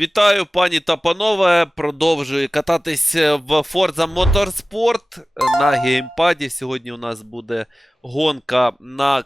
Вітаю, пані та панове. Продовжую кататись в Forza Motorsport на геймпаді. Сьогодні у нас буде гонка на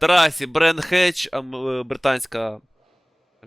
трасі Бренхедж, британська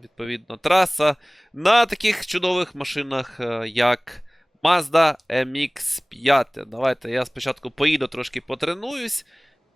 відповідно траса. На таких чудових машинах, е, як Mazda MX5. Давайте я спочатку поїду трошки потренуюсь.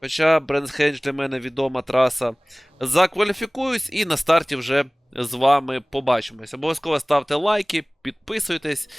Хоча Бренхедж для мене відома траса. Закваліфікуюсь і на старті вже з вами побачимось. Обов'язково ставте лайки, підписуйтесь.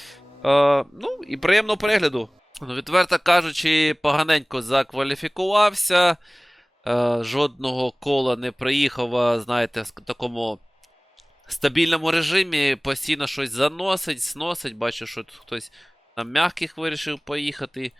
Е, ну і приємного перегляду. Ну, відверто кажучи, поганенько закваліфікувався. Е, жодного кола не приїхав, знаєте, в такому стабільному режимі. Постійно щось заносить, сносить. Бачу, що тут хтось на м'яких вирішив поїхати.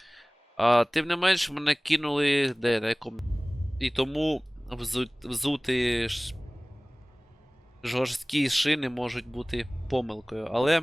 А, тим не менш, мене кинули. Де, на якому. І тому взу... взути ш- жорсткі шини можуть бути помилкою. Але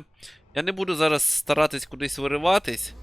я не буду зараз старатись кудись вириватись.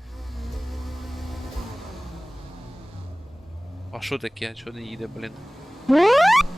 А що таке? Чого не їде, блін?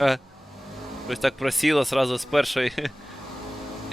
Е. Щось так просіло сразу з першої.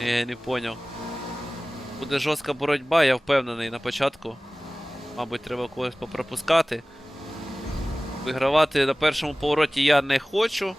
Я не поняв. Буде жорстка боротьба, я впевнений на початку. Мабуть, треба когось попропускати. Вигравати на першому повороті я не хочу.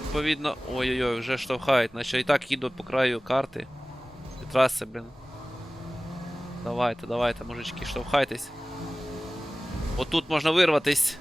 Відповідно. Ой-ой-ой, вже штовхають, наче і так їду по краю карти. І Траси, блін. Давайте, давайте, мужички, штовхайтесь. Отут можна вирватись.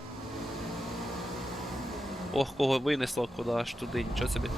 Ох, кого винесло куди аж туди, нічого собі.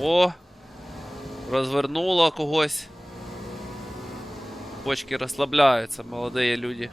О! Розвернуло когось. Почки розслабляються, молоді люди.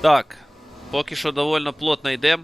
Так, поки що довольно плотно йдемо.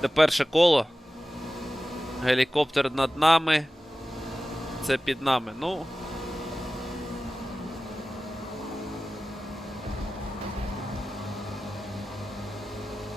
Це перше коло. Гелікоптер над нами. Це під нами. Ну.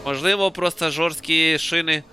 Можливо, просто жорсткі шини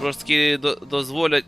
жорсткі дозволять.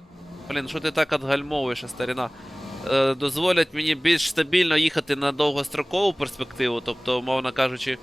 Блін, що ти так отгальмовуєш, старіна? Е, дозволять мені більш стабільно їхати на довгострокову перспективу, тобто, умовно кажучи,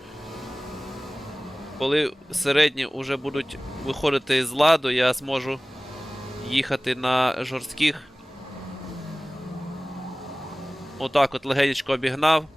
коли середні вже будуть виходити з ладу, я зможу їхати на жорстких. Отак от легенечко обігнав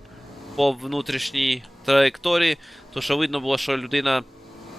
по внутрішній траєкторії, то що видно було, що людина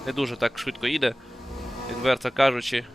не дуже так швидко їде, відверто кажучи.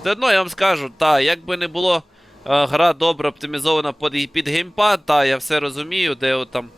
Все одно я вам скажу, та, як би не було е, гра добре оптимізована під, під геймпад, та, я все розумію, де от там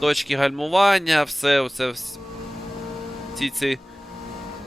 точки гальмування, все, оце, вс- ці ці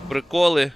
приколи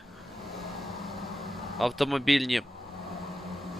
автомобільні.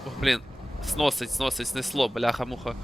Ох, блін, сносить, сносить, снесло, бляха-муха.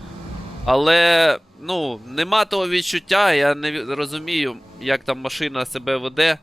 Але, ну, нема того відчуття, я не розумію, як там машина себе веде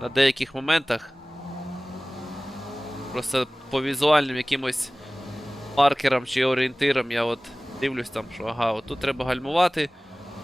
на деяких моментах. Просто по візуальним якимось маркерам чи орієнтирам я от дивлюсь там, що ага, от тут треба гальмувати,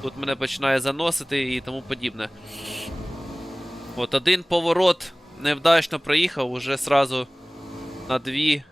тут мене починає заносити і тому подібне. От один поворот невдачно проїхав, уже сразу на дві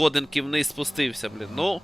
сходинки вниз спустився, блін. Ну,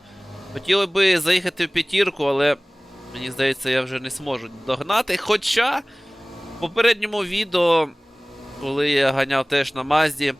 хотіли би заїхати в п'ятірку, але мені здається, я вже не зможу догнати. Хоча в попередньому відео, коли я ганяв теж на Мазді,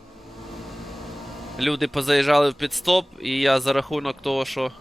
люди позаїжджали в підстоп, і я за рахунок того, що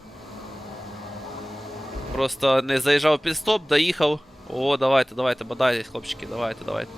просто не заїжджав в підстоп, доїхав. О, давайте, давайте, бодайтесь, хлопчики, давайте, давайте.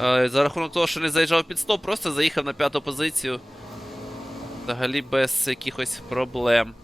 За рахунок того, що не заїжджав під стоп, просто заїхав на п'яту позицію. Взагалі без якихось проблем.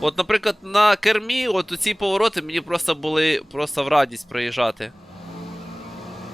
От, наприклад, на кермі, от у ці повороти мені просто були просто в радість проїжджати.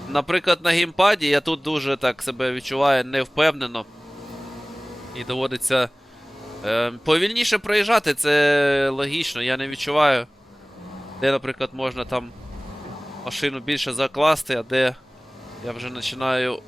Наприклад, на геймпаді я тут дуже так себе відчуваю невпевнено. І доводиться е, повільніше проїжджати, це логічно, я не відчуваю. Де, наприклад, можна там машину більше закласти, а де я вже починаю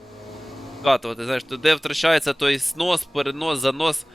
вкатувати. Знаєш, то де втрачається той снос, перенос, занос.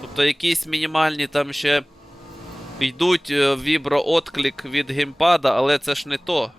Тобто якісь мінімальні там ще йдуть е, віброотклик від геймпада, але це ж не то.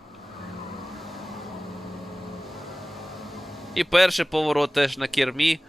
І перший поворот теж на кермі.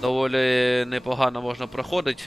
Доволі непогано можна проходити.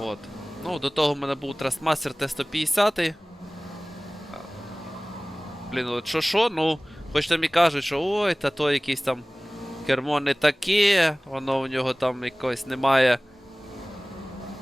От. Ну, до того в мене був Trustmaster T150. Блін, от що що, ну, хоч там і кажуть, що ой, та то якийсь там кермо не таке, воно в нього там якось немає,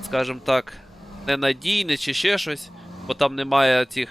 скажімо так, ненадійне чи ще щось, бо там немає тих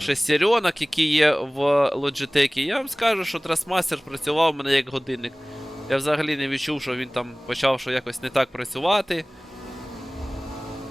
шестеренок, які є в Logitech. Я вам скажу, що Trustmaster працював у мене як годинник. Я взагалі не відчув, що він там почав що якось не так працювати.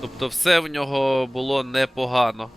Тобто все в нього було непогано.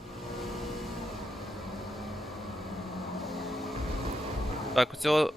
Так, цього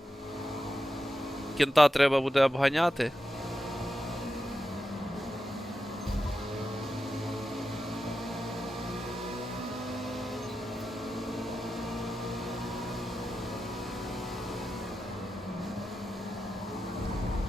кінта треба буде обганяти.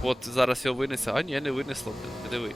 От зараз його винесе. А ні, не винесло, диви.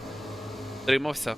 Тримався.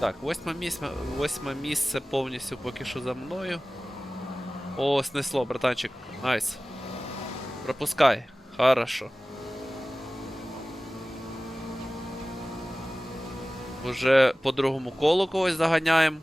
Так, восьме місце, восьме місце повністю поки що за мною. О, снесло, братанчик. Найс. Пропускай. Хорошо. Уже по другому колу когось заганяємо.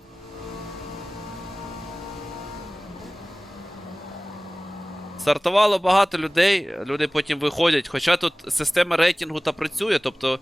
Стартувало багато людей, люди потім виходять. Хоча тут система рейтингу та працює, тобто,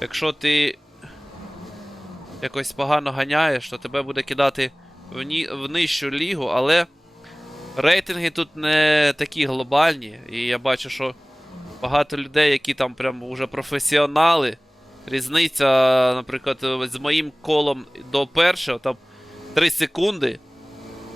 якщо ти якось погано ганяєш, то тебе буде кидати в, ні... в нижчу лігу, але рейтинги тут не такі глобальні. І я бачу, що багато людей, які там прям уже професіонали. Різниця, наприклад, з моїм колом до першого, там 3 секунди.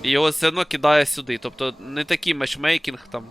І його все одно кидає сюди. Тобто не такий матчмейкінг там,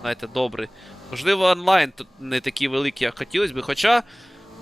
знаєте, добрий. Можливо, онлайн тут не такий великий, як хотілося б. Хоча,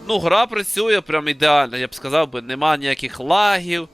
ну, гра працює прям ідеально, я б сказав би, нема ніяких лагів,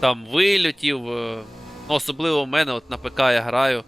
там вильотів. е, Ну, особливо в мене, от на ПК я граю.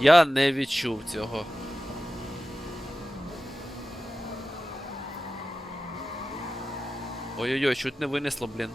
Я не відчув цього. Ой-ой-ой, чуть не винесло, блін.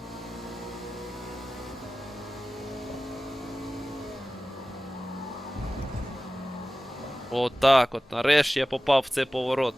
Отак от, нарешті я попав в цей поворот.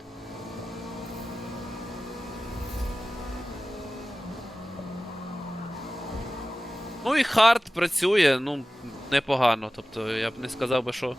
Ну і хард працює, ну, непогано. Тобто я б не сказав би, що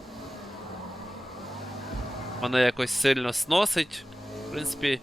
мене якось сильно сносить. В принципі.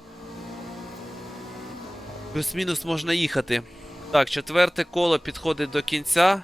Плюс-мінус можна їхати. Так, четверте коло підходить до кінця.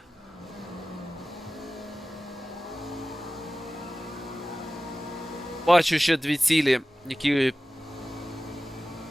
Бачу ще дві цілі, які в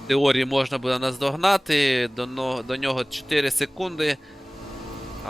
теорії можна буде наздогнати. До, до нього 4 секунди.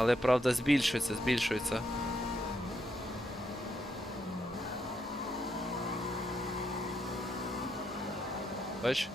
Але правда збільшується, збільшується. Бач?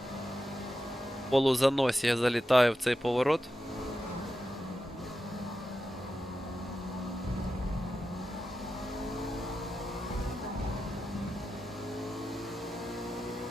Полузаносі я залітаю в цей поворот.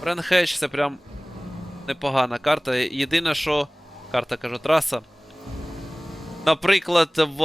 Бренхедж це прям непогана карта. Єдине, що. Карта кажу, траса. Наприклад, в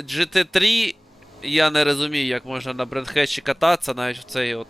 GT3 я не розумію, як можна на брендхеджі кататися, навіть в цей от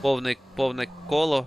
повне, повне коло.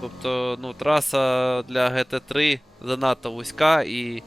Тобто, ну, траса для GT3 занадто вузька і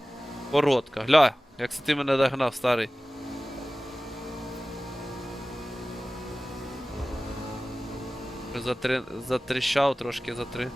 коротка. Гля, як це ти мене догнав, старий. Затри... Затріщав трошки затри.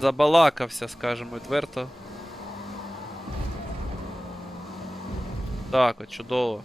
Забалакався, скажімо, відверто. Так, от чудово.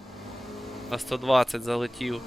На 120 залетів.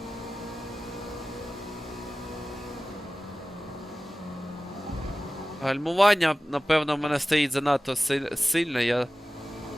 Гальмування, напевно, в мене стоїть занадто силь- сильно. Я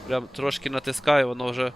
прям трошки натискаю, воно вже.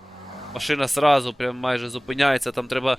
Машина сразу прям майже зупиняється. Там треба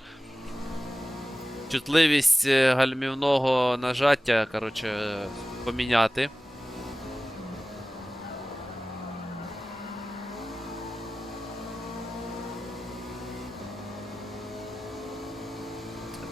чутливість е, гальмівного нажаття, коротше, поміняти.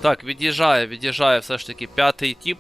Так, від'їжджає, від'їжджає все ж таки п'ятий тіп.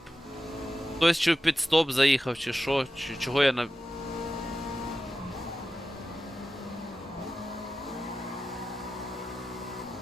Хтось чи в підстоп заїхав, чи що, чи чого я на.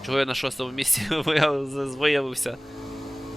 Чого я на шостому місці виявився?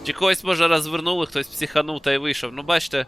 Чи когось може розвернули, хтось психанув та й вийшов. Ну бачите,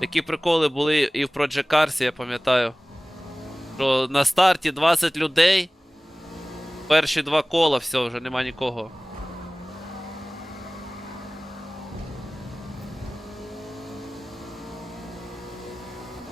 які приколи були і в Project Cars, я пам'ятаю. Що на старті 20 людей. Перші два кола, все, вже нема нікого.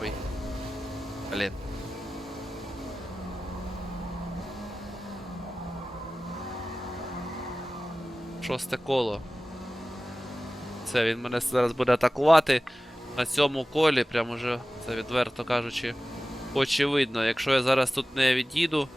Ой. Блін. Шосте коло. Це він мене зараз буде атакувати на цьому колі, прям уже, це відверто кажучи, очевидно. Якщо я зараз тут не від'їду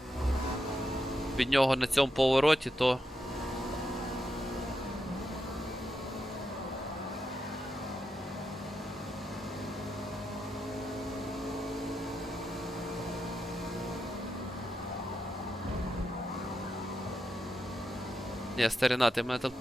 від нього на цьому повороті, то. Ні, старина, ти мене тут.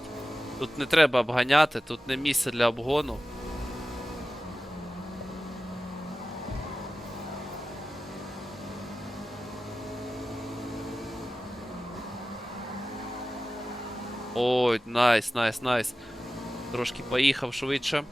Тут не треба обганяти, тут не місце для обгону. Ой, найс, найс, найс. Трошки поїхав швидше.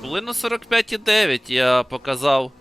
Хвилину 45,9 я показав.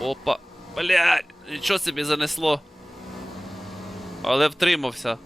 Опа. Блядь, нічого собі занесло. Але втримався.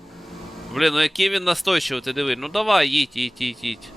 Блін, ну який він настойчивий, ти диви. Ну давай, їдь, їдь, їдь, їдь.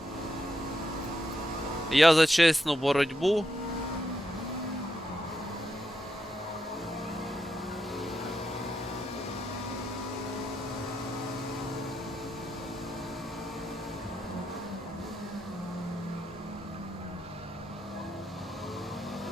Я за чесну боротьбу.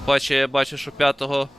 Бачу, я бачу, що п'ятого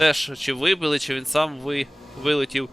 теж чи вибили, чи він сам ви... вилетів.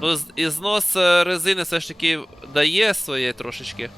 Ну, і знос е, резини все ж таки дає своє трошечки.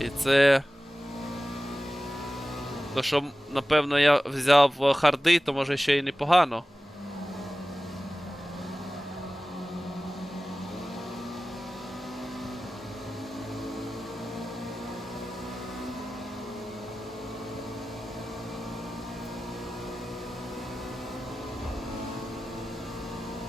І це. То, що, напевно, я взяв е, харди, то може ще й непогано.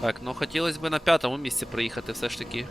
Так, ну хотілося б на п'ятому місці приїхати все ж таки.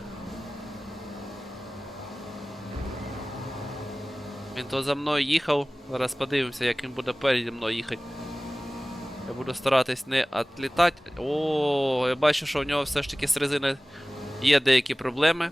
Він то за мною їхав. Зараз подивимося, як він буде переді мною їхати. Я буду старатись не відлітати. О, я бачу, що у нього все ж таки з резини є деякі проблеми.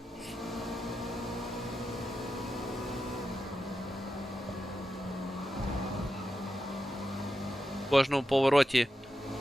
В кожному повороті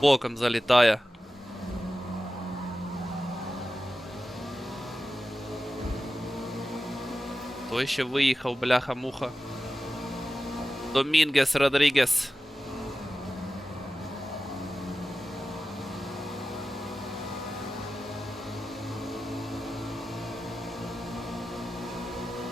боком залітає. Той ще виїхав, бляха-муха. Домінгес Родрігес.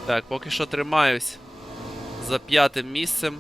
Так, поки що тримаюсь за п'ятим місцем.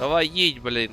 Давай їдь, блін.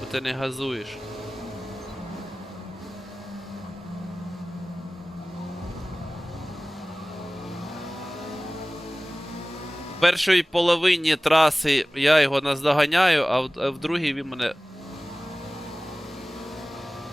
Бо ти не газуєш. В першій половині траси я його наздоганяю, а в, в другій він мене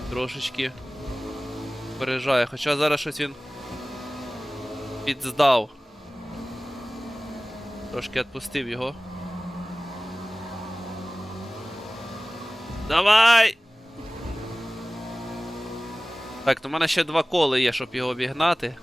трошечки пережає. Хоча зараз щось він підздав. Трошки відпустив його. Давай! Так, то в мене ще два кола є, щоб його обігнати.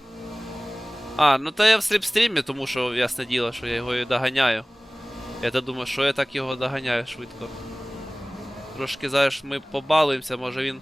А, ну та я в сліпстрімі, тому що ясне діло, що я його і доганяю. Я то думаю, що я так його доганяю швидко. Трошки зараз ми побалуємося, може він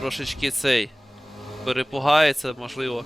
трошечки цей перепугається, можливо.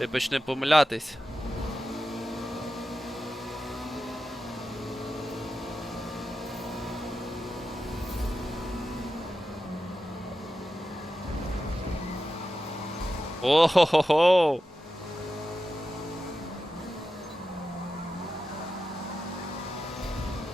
І почне помилятись. О-хо-хо-хо!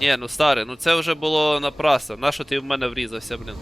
Ні, ну старий, ну це вже було напрасно. Нащо ти в мене врізався, блін?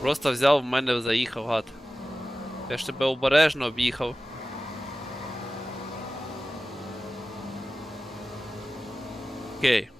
Просто взяв в мене заїхав, гад. Я ж тебе обережно об'їхав. Окей.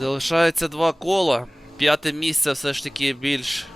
Залишається два кола. П'яте місце все ж таки більш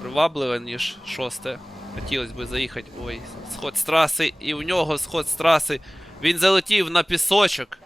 привабливе, ніж шосте. Хотілося б заїхати. Ой, сход з траси, і в нього сход з траси. Він залетів на пісочок.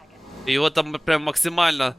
І його там прям максимально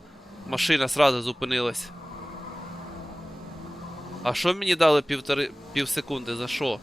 машина сразу зупинилась. А що мені дали півтори пів секунди? За що?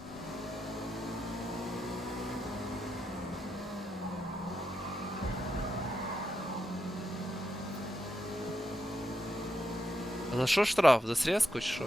За що штраф? За срезку чи що?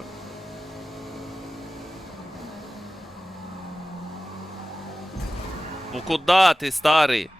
Ну куда ти, старий?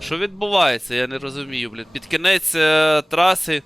Що відбувається, я не розумію, блін. Під кінець е, траси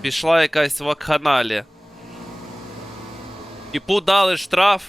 пішла якась вакханалія. Типу дали штраф.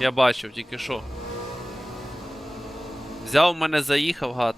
Я бачив тільки що. Взяв мене, заїхав, гад.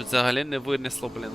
Що взагалі не винесло, блін.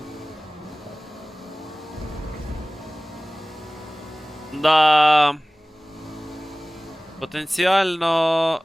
Да. Потенціально.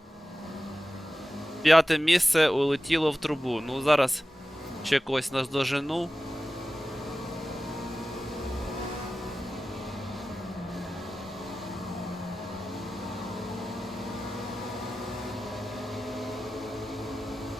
П'яте місце улетіло в трубу. Ну, зараз ще когось наздожену.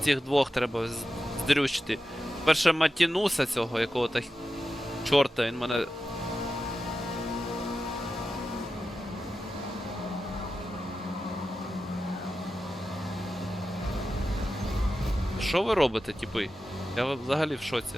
Цих двох треба здрючити. Перше Матінуса цього якого-то чорта, він мене. Що ви робите, типи? Я взагалі в шоці.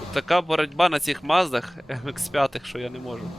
Тут така боротьба на цих маздах MX5, що я не можу.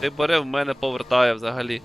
Ти бере в мене повертає взагалі.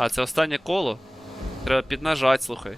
А, це останнє коло. Треба піднажать, слухай.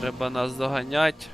Треба нас доганять.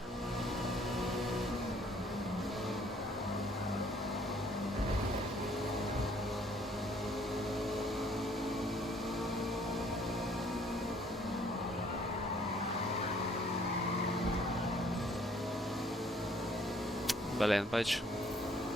Блін, бач.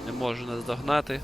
Не можу нас догнати.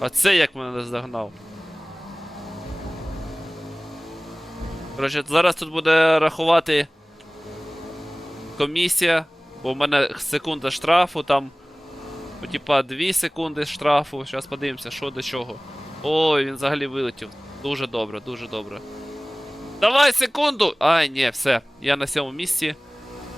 А як мене наздогнав? Коротше, зараз тут буде рахувати комісія, бо в мене секунда штрафу там. ну, Типа 2 секунди штрафу. Зараз подивимося, що до чого. Ой, він взагалі вилетів. Дуже добре, дуже добре. Давай секунду! Ай, ні, все. Я на сьомому місці.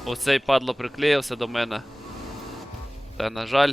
Оцей падло приклеївся до мене. Та, на жаль.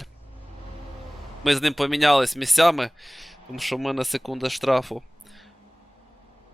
Ми з ним помінялись місцями, тому що в мене секунда штрафу.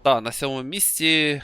Так, на сьомому місці.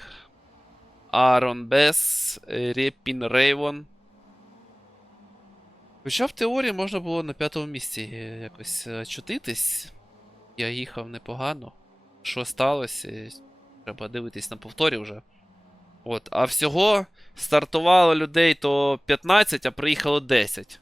Арон Бес, Репін Рейвон. Хоча в теорії можна було на п'ятому місці е, якось е, чутитись. Я їхав непогано. Що сталося? Треба дивитись на повторі вже. От, а всього стартувало людей то 15, а приїхало 10.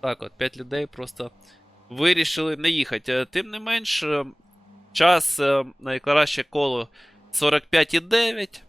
Так, от, 5 людей просто вирішили не їхати. Е, Тим не менш, е, час е, найкраще коло 45,9.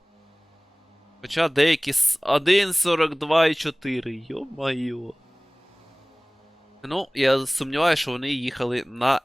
Хоча деякі з 1.42,4. Йо-майо. Ну, я сумніваюся, що вони їхали на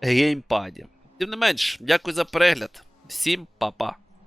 геймпаді. Тим не менш, дякую за перегляд. Всім па-па.